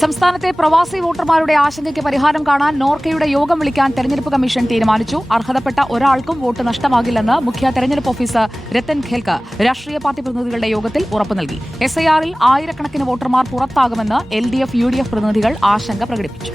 സംസ്ഥാനത്തെ പ്രവാസി വോട്ടർമാരുടെ ആശങ്കയ്ക്ക് പരിഹാരം കാണാൻ നോർക്കയുടെ യോഗം വിളിക്കാൻ തെരഞ്ഞെടുപ്പ് കമ്മീഷൻ തീരുമാനിച്ചു. അർഹതപ്പെട്ട ഒരാൾക്കും വോട്ട് നഷ്ടമാകില്ലെന്ന് മുഖ്യ തെരഞ്ഞെടുപ്പ് ഓഫീസർ രത്തൻ ഖേൽക്ക് രാഷ്ട്രീയ പാർട്ടി പ്രതിനിധികളുടെ യോഗത്തിൽ ഉറപ്പു നൽകി. എസ് ഐ ആറിൽ ആയിരക്കണക്കിന് വോട്ടർമാർ പുറത്താകുമെന്ന് L D F U D F പ്രതിനിധികൾ ആശങ്ക പ്രകടിപ്പിച്ചു.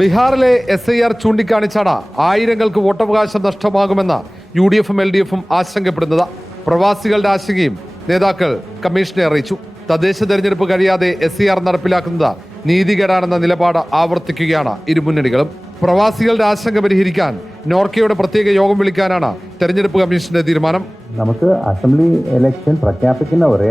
ബീഹാറിലെ എസ് ഐ ആർ ചൂണ്ടിക്കാണിച്ചാണ് ആയിരങ്ങൾക്ക് വോട്ടവകാശം നഷ്ടമാകുമെന്ന് യു ഡി എഫും എൽ ഡി എഫും ആശങ്കപ്പെടുന്നത്. പ്രവാസികളുടെ ആശങ്കയും നേതാക്കൾ കമ്മീഷനെ അറിയിച്ചു. തദ്ദേശ തെരഞ്ഞെടുപ്പ് കഴിയാതെ എസ് സി ആർ നടപ്പിലാക്കുന്നത് നീതികേടാണെന്ന നിലപാട് ആവർത്തിക്കുകയാണ് ഇരു ഇരുമുന്നണികളും പ്രവാസികളുടെ ആശങ്ക പരിഹരിക്കാൻ നോർക്കയുടെ പ്രത്യേക യോഗം വിളിക്കാനാണ് തെരഞ്ഞെടുപ്പ് കമ്മീഷന്റെ തീരുമാനം. നമുക്ക് അസംബ്ലി ഇലക്ഷൻ പ്രഖ്യാപിക്കുന്ന വരെ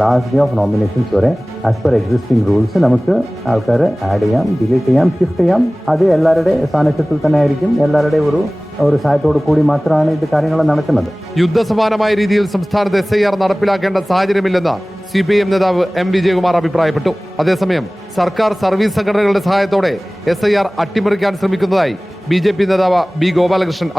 ലാസ്റ്റ് ഡേ ഓഫ് നോമിനേഷൻസ് വരെ ആസ് പെർ എക്സിസ്റ്റിംഗ് റൂൾസ് നമുക്ക് ആൾക്കാരെ ആഡ് ചെയ്യാം ഡിലീറ്റ് ചെയ്യാം ഷിഫ്റ്റ് ചെയ്യാം. അത് എല്ലാവരുടെ സാന്നിധ്യത്തിൽ തന്നെ ആയിരിക്കും. എല്ലാവരുടെ ഒരു ഒരു സഹായത്തോടു കൂടി മാത്രമാണ് ഇത് കാര്യങ്ങൾ നടക്കുന്നത്. യുദ്ധസമാനമായ രീതിയിൽ സംസ്ഥാനത്ത് എസ് ഐ ആർ നടപ്പിലാക്കേണ്ട സാഹചര്യമില്ലെന്ന് സി പി എം നേതാവ് എം വിജയകുമാർ അഭിപ്രായപ്പെട്ടു. അതേസമയം സർക്കാർ സർവീസ് സംഘടനകളുടെ സഹായത്തോടെ എസ് ഐ ആർ അട്ടിമറിക്കാൻ ശ്രമിക്കുന്നതായി ബി ജെ പി നേതാവ് ബി ഗോപാലകൃഷ്ണൻ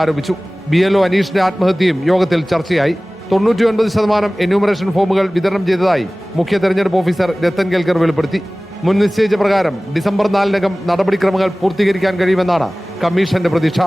ആരോപിച്ചു. ബി എൽ ഒ അനീഷിന്റെ ആത്മഹത്യയും യോഗത്തിൽ ചർച്ചയായി. തൊണ്ണൂറ്റി ഒൻപത് ശതമാനം എന്യൂമറേഷൻ ഫോമുകൾ വിതരണം ചെയ്തതായി മുഖ്യ തെരഞ്ഞെടുപ്പ് ഓഫീസർ രത്തൻ കേൽക്കർ വെളിപ്പെടുത്തി. മുൻ നിശ്ചയിച്ച പ്രകാരം ഡിസംബർ നാലിനകം നടപടിക്രമങ്ങൾ പൂർത്തീകരിക്കാൻ കഴിയുമെന്നാണ് കമ്മീഷന്റെ പ്രതീക്ഷ.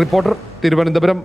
റിപ്പോർട്ടർ തിരുവനന്തപുരം.